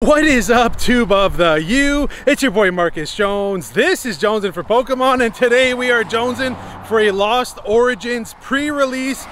What is up, Tube of the U? It's your boy Marcus Jones. This is Jonesing for Pokemon, and today we are Jonesing for a Lost Origins pre-release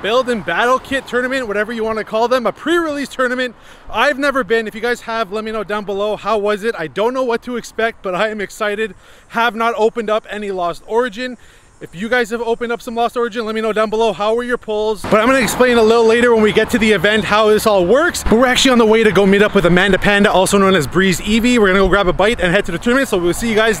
build and battle kit tournament, whatever you want to call them, a pre-release tournament. I've never been. If you guys have, let me know down below. How was it? I don't know what to expect, but I am excited. Have not opened up any Lost Origin. If you guys have opened up some Lost Origin, let me know down below how were your pulls. But I'm gonna explain a little later when we get to the event how this all works. But we're actually on the way to go meet up with Amanda Panda, also known as Breeze Eevee. We're gonna go grab a bite and head to the tournament, so we'll see you guys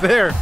there.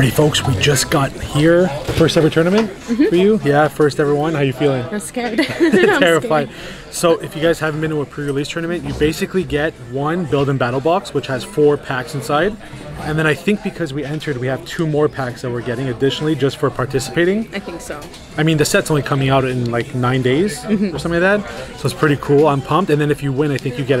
Alrighty folks, we just got here. First ever tournament for you? Mm-hmm. Yeah, first ever one. How you feeling? I'm scared. I'm terrified. scared. So if you guys haven't been to a pre-release tournament, you basically get one build and battle box, which has four packs inside. And then I think because we entered, we have two more packs that we're getting additionally just for participating. I think so. I mean, the set's only coming out in like nine days Mm-hmm. or something like that. So it's pretty cool. I'm pumped. And then if you win, I think you get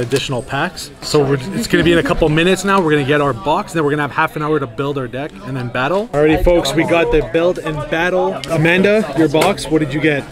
additional packs. So we're, it's going to be in a couple minutes now. We're going to get our box. Then we're going to have half an hour to build our deck and then battle. Alrighty, folks, we got the build and battle. Amanda, your box. What did you get?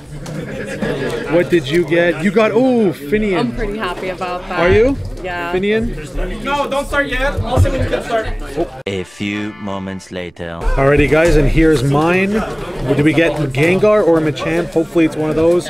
What did you get? You got oh I'm pretty happy about that. Are you? Yeah. Finian. No, don't start yet. I'll say when you can start. A few moments later. Alrighty, guys, and here's mine. Did we get Gengar or Machamp? Hopefully, it's one of those.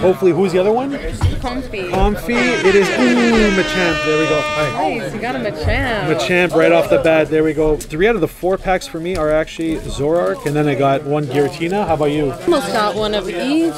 Hopefully, who's the other one? Comfey. Comfey. It is ooh Machamp. There we go. Hi. nice. You got him a champ. Machamp right off the bat. There we go. Three out of the four packs for me are actually Zoroark, and then I got one Giratina. How about you? Almost got one of each.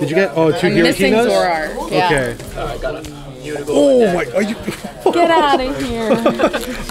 Did you get oh 2 I'm missing Giratinas? Zoroark. Yeah. Okay. Oh my! Are you? Get out of here.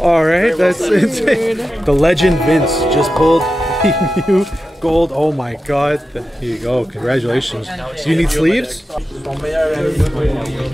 All right, that's insane. The legend Vince just pulled the new gold. Oh my God! Here you go. Congratulations. Do you need sleeves?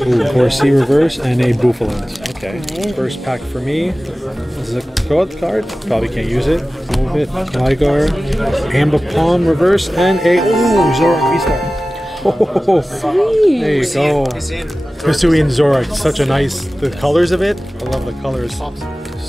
Ooh, Corsi reverse and a Bouffalant. Okay. First pack for me. This is a code card. Probably can't use it. Move it. Gligar, Ambipom reverse, and a ooh Zoroark V-Star. Oh, there you go. Hisuian Zoroark, such a nice, the colors of it, I love the colors.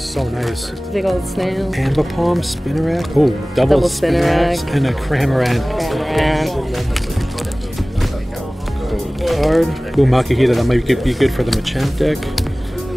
So nice. Big old snail. Ambipom, Spinarak, oh, double, Double Spinaraks, Spinarak. and a Cramorant And card. Ooh, Makuhita, that might be good for the Machamp deck.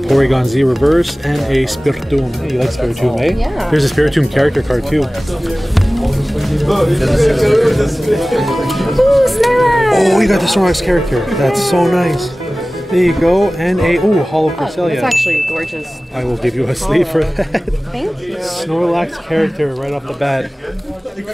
Porygon Z reverse, and a Spiritomb. Hey, you like Spiritomb, eh? Yeah. There's a Spiritomb character card too. Ooh, Snorlax. Oh, you got the Snorlax character. That's so nice. There you go, and a, ooh, Hollow oh, That's Cresselia. actually gorgeous. I will give you a sleeve for that. Thank you. Snorlax character right off the bat.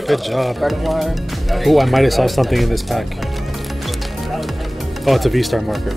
Good job. Oh, I might have saw something in this pack. Oh, it's a V-Star marker.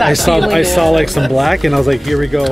I saw, I saw, like some black, and I was like, here we go.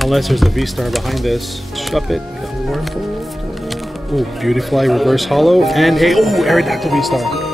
Unless there's a V-Star behind this. Shuppet, Wurmple. Ooh, Beautifly Reverse Hollow, and a ooh Aerodactyl V-Star.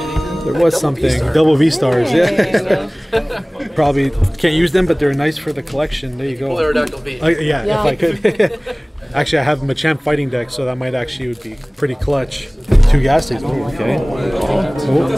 There was something. Double V-Stars, yeah. Probably can't use them, but they're nice for the collection. There you go. Aerodactyl V. Uh, yeah, Yeah. if I could. actually, I have a Machamp fighting deck, so that might actually would be pretty clutch. Two Gastlys. Oh, okay. Oh,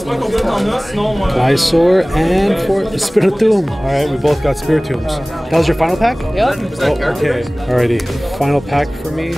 Gliscor and for Spiritomb. All right, we both got Spiritombs. That was your final pack? Yep. Oh, okay. Alrighty. Final pack for me.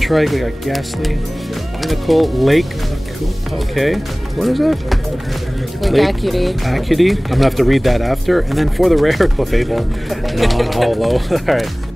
Trike, we got Gastly. Pinnacle, Lake. Okay. What is that? Like Lake- Acuity. Acuity. I'm gonna have to read that after. And then for the rare Clefable, non-hollow. All right.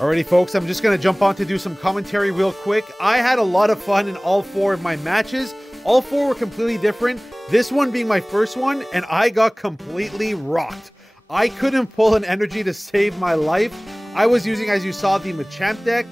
Alrighty, folks, I'm just going to jump on to do some commentary real quick. I had a lot of fun in all four of my matches. All four were completely different. This one being my first one, and I got completely rocked. I couldn't pull an energy to save my life. I was using, as you saw, the Machamp deck.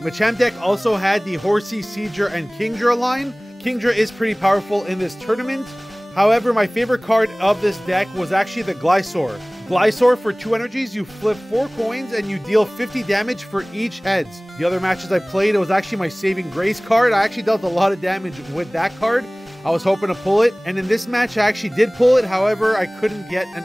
Machamp deck also had the Horsea, Seadra, and Kingdra line. Kingdra is pretty powerful in this tournament. However, my favorite card of this deck was actually the Gliscor. Gliscor for two energies, you flip four coins and you deal 50 damage for each heads. The other matches I played, it was actually my Saving Grace card. I actually dealt a lot of damage with that card. I was hoping to pull it, and in this match I actually did pull it. However, I couldn't get an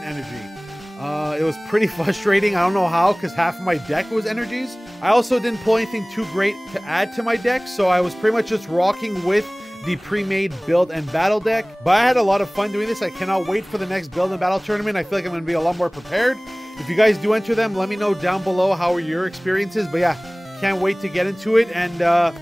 energy. Uh, it was pretty frustrating. I don't know how, because half of my deck was energies. I also didn't pull anything too great to add to my deck, so I was pretty much just rocking with the pre-made build and battle deck. But I had a lot of fun doing this. I cannot wait for the next build and battle tournament. I feel like I'm going to be a lot more prepared. If you guys do enter them, let me know down below how are your experiences. But yeah, can't wait to get into it. And uh,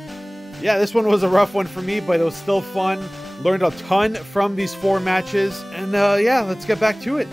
yeah, this one was a rough one for me, but it was still fun. Learned a ton from these four matches. And uh, yeah, let's get back to it.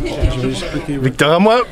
Victor à moi.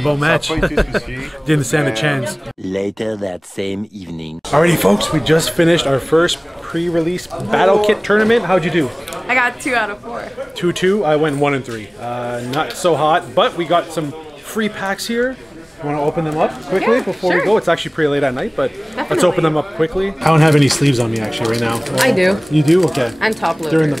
Bon match. Didn't stand a chance. Later that same evening. Alrighty, folks, we just finished our first pre-release battle kit tournament. How'd you do? I got two out of four. Two two. I went one and three. Uh, not so hot, but we got some free packs here. You want to open them up quickly Yeah, before we go? It's actually pretty late at night, but let's open them up quickly. I don't have any sleeves on me actually right now. I do. You do? Okay. And top loaders. They're in the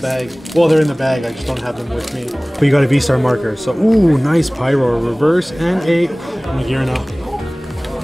bag. Well, they're in the bag. I just don't have them with me. But you got a V-Star marker. So, ooh, nice Pyro reverse and a Nagirna.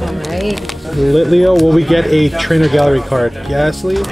Alright. Litleo, will we get a trainer gallery card? Gastly.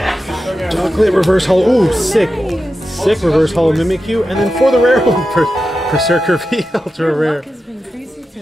Chocolate reverse hollow. Ooh, sick. Sick reverse hollow Mimikyu. And then for the rare one, per- Berserker V ultra rare.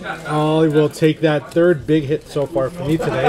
I will take that third big hit so far for me today.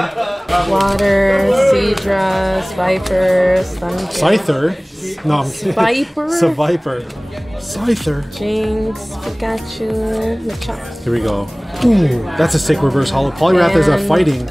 Water, Seadra, Viper, Stunfisk, Scyther. No, I'm Viper? Viper. Scyther. Jynx, Pikachu, Machop. Here we go. Ooh, that's a sick reverse hollow. Poliwrath is a fighting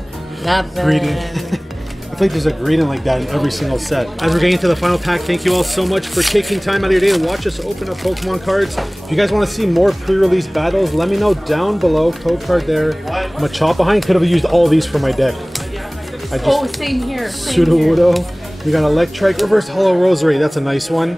Nothing. greeting. I feel like there's a greeting like that in every single set. As we're getting to the final pack, thank you all so much for taking time out of your day to watch us open up Pokemon cards. If you guys want to see more pre-release battles, let me know down below. Code card there. Machop behind. Could have used all these for my deck. I just Oh, same here. Same here. We got Electrike, Reverse Hollow Rosary. That's a nice one.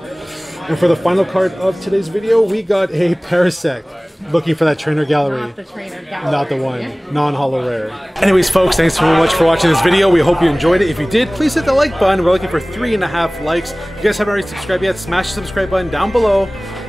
And for the final card of today's video, we got a Parasect. Looking for that trainer gallery. Not the trainer gallery. Not the one. Non-hollow rare. Anyways, folks, thanks so much for watching this video. We hope you enjoyed it. If you did, please hit the like button. We're looking for three and a half likes. If you guys haven't already subscribed yet, smash the subscribe button down below.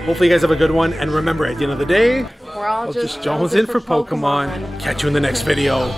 Hopefully you guys have a good one. And remember, at the end of the day, We're all just, just Jones in for Pokemon. Catch you in the next video.